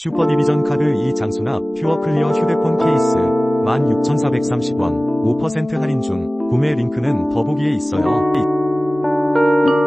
슈퍼 디비전 카드 2 장수납 퓨어 클리어 휴대폰 케이스 16,430원 5% 할인 중 구매 링크는 더보기에 있어요.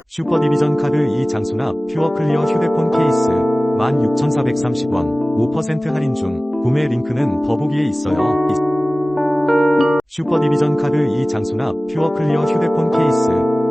슈퍼 디비전 카드 2 장수납 퓨어 클리어 휴대폰 케이스 16,430원 5% 할인 중 구매 링크는 더보기에 있어요. 슈퍼 디비전 카드 2 장수납 퓨어 클리어 휴대폰 케이스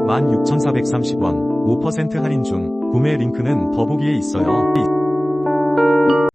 16,430원 5% 할인 중 구매 링크는 더보기에 있어요.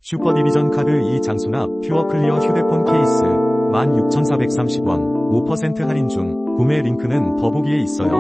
슈퍼 디비전 카드 2 장수납 퓨어 클리어 휴대폰 케이스 16,430원 5% 할인 중 구매 링크는 더보기에 있어요.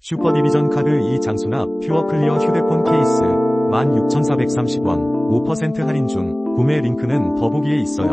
슈퍼 디비전 카드 2 장수납 퓨어 클리어 휴대폰 케이스 16,430원 5% 할인 중 구매 링크는 더보기에 있어요.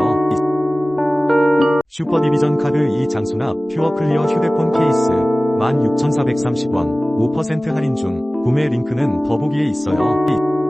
슈퍼 디비전 카드 2 장수납 퓨어 클리어 휴대폰 케이스 16,430원 5% 할인 중 구매 링크는 더보기에 있어요.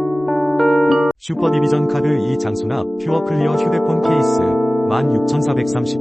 슈퍼디비전 카드 2 장수납 퓨어 클리어 휴대폰 케이스 16,430원